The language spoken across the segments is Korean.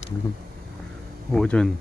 지금 오전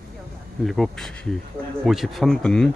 7시 53분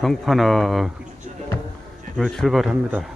평판악을 출발합니다.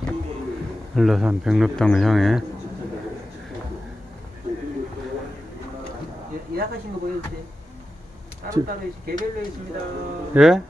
한라산 백록당을 향해 예- 예약하신 거 보여주세요. 따로따로 있- 개별로 있습니다. 예? 예.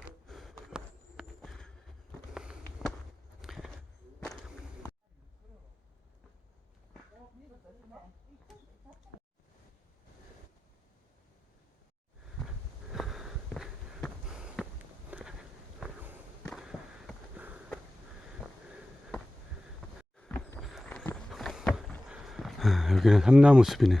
아, 여기는 삼나무 숲이네요.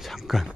잠깐.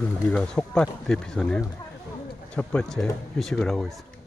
여기가 속밭 대피소네요. 첫 번째 휴식을 하고 있습니다.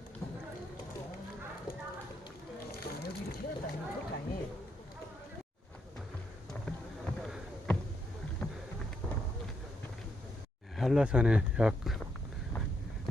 한라산의 약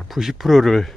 90%를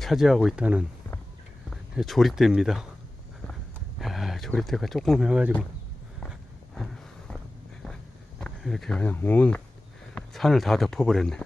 차지하고 있다는 조리대입니다. 야, 조리대가 조금 해가지고 이렇게 그냥 온 산을 다 덮어버렸네.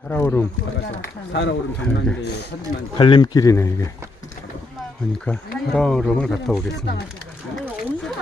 살아오름 살아오름 전망대 사진만 갈림길이네 이게. 그러니까 살아오름을 갔다 오겠습니다.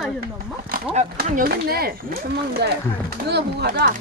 마셨나 엄마? 어? 야 그럼 여기 있네 전망대 누나 보고 가자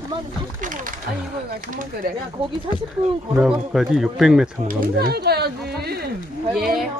전망대 40분 아니 이거 이거 전망대래 야 거기 40분 그라고까지 600m 가면 되네. 가야지 예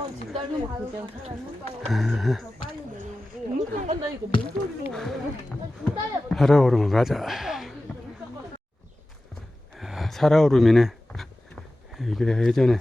살아오름을 가자. 야, 살아오름이네. 이게 예전에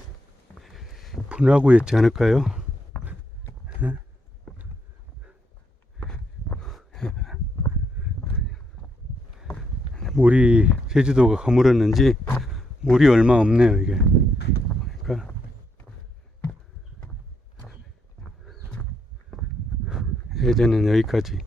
분화구였지 않을까요? 응? 물이 제주도가 가물었는지 물이 얼마 없네요 이게. 그러니까. 예전엔 여기까지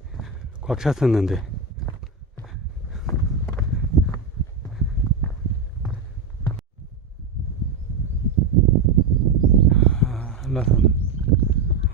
꽉 찼었는데. 아, 한라산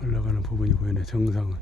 올라가는 부분이 보이네 정상은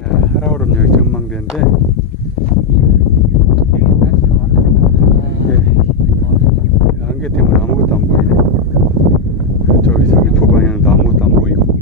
야, 하라오름 여기 전망대인데 이게 안개 때문에 아무것도 안 보이네 저기 서귀포 방향도 아무것도 안 보이고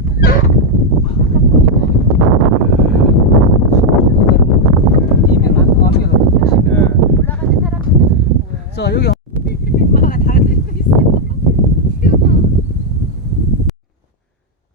자 여기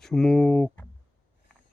주목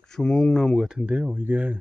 주목나무 같은데요. 이게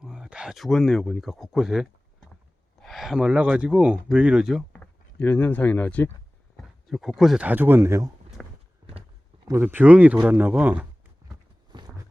와, 다 죽었네요. 보니까 곳곳에 다 말라 가지고 왜 이러죠? 이런 현상이 나지? 곳곳에 다 죽었네요. 무슨 병이 돌았나봐.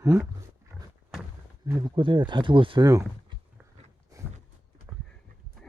응? 네, 곳곳에 다 죽었어요.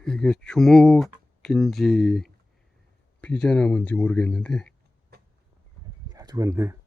이게 주목인지 비자나무인지 모르겠는데 다 죽었네.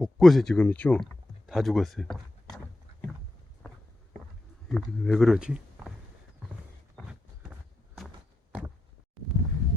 곳곳에 지금 있죠? 다 죽었어요. 왜 그러지?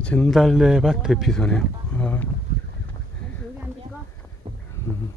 젠달레밭 대피소네요. 아, 음.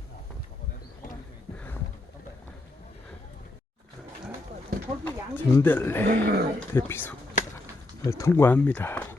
젠달레 대피소를 통과합니다.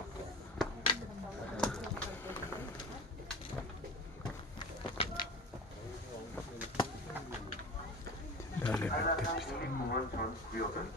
젠달레밭 대피소. 국립공원 전 구역은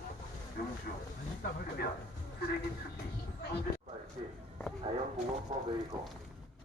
자연보건법 외이고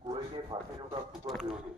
고액의 과태료가 부과되오니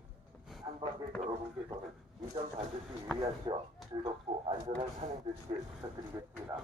한반대 여러분께서는 이점 반드시 유의하시어 즐겁고 안전한 산행 되시길 부탁드리겠습니다.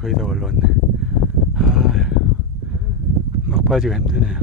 거의 다 올라왔네. 아, 막바지가 힘드네요.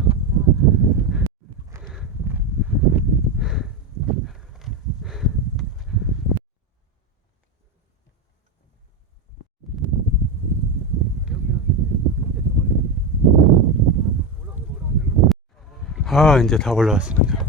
아, 이제 다 올라왔습니다.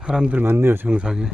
사람들 많네요, 정상에.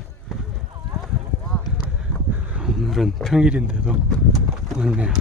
오늘은 평일인데도 많네요.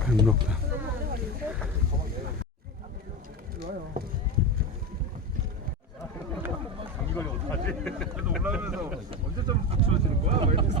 강록당. 그래도 올라오면서 언제쯤부터 추워지는 거야? 막 이러면서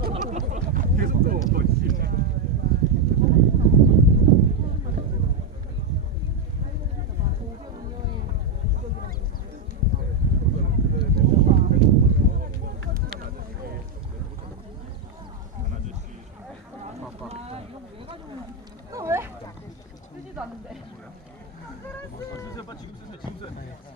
계속 또 씨.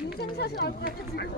인생샷이 안 보여 지금 지금.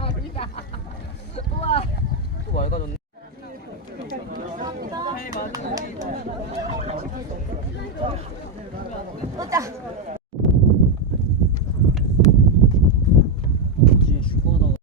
언니가. 우와. 또 맑아졌네. 뒤에 슈퍼하다가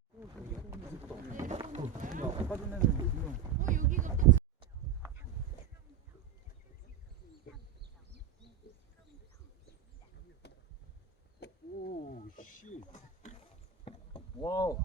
와우.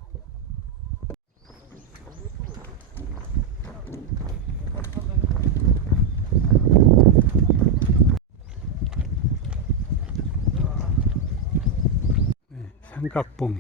네, 삼각봉이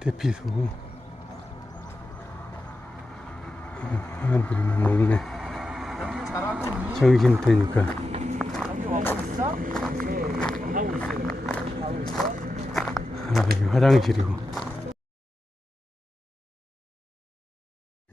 대피소고 어, 사람들이 너무 많네. 정신 되니까. 아 화장실이고.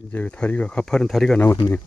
이제 그 다리가 가파른 다리가 나왔네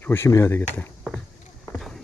조심해야 되겠다.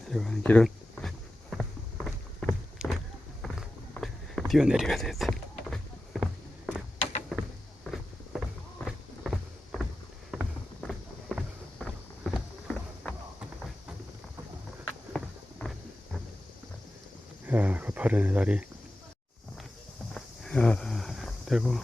제가 가는 길은 뛰어내려야 되겠다. 야, 가파르네 다리. 야, 대구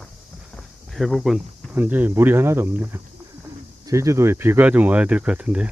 계곡은 완전히 물이 하나도 없네요. 제주도에 비가 좀 와야 될 것 같은데.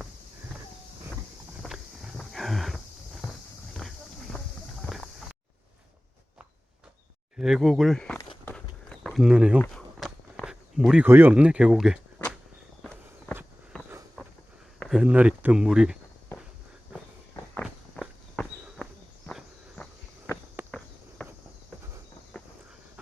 계곡을 건너네요. 물이 거의 없네, 계곡에. 옛날 있던 물이.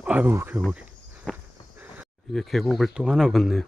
아유, 계곡이. 이게 계곡을 또 하나 건네요.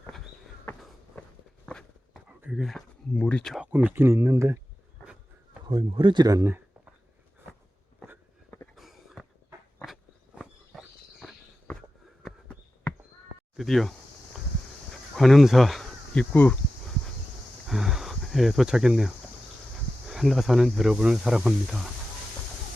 이게 물이 조금 있긴 있는데, 거의 뭐 흐르질 않네. 드디어 관음사 입구 예, 도착했네요. 한라산은 여러분을 사랑합니다.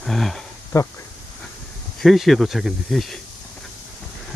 아, 딱 3시에 도착했네, 3시.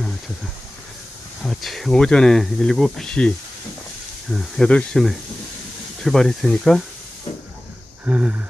아, 저, 아침, 오전에 7시, 어, 8시쯤에 출발했으니까, 아,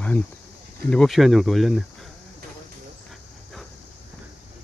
한 7시간 정도 걸렸네요.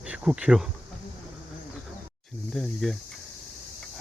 19km. 근데 이게,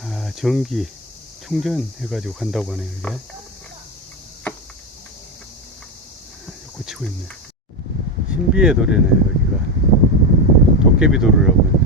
아, 전기 충전 해가지고 간다고 하네요, 이게. 고치고 있네. 신비의 도래네요, 여기가. 도깨비 도로라고 하는데.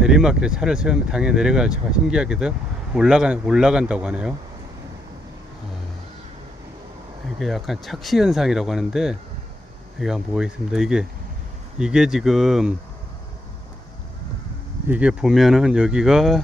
내리막길에 차를 세우면 당연히 내려갈 차가 신기하게도 올라가, 올라간다고 하네요. 아, 이게 약간 착시 현상이라고 하는데, 여기 한번 보겠습니다. 이게, 이게 지금, 이게 보면은 여기가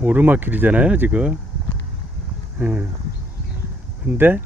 오르막길이잖아요, 지금. 예. 근데,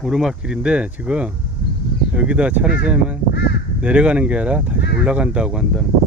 오르막길인데 지금 여기다 차를 세우면 내려가는 게 아니라 다시 올라간다고 한다는 거.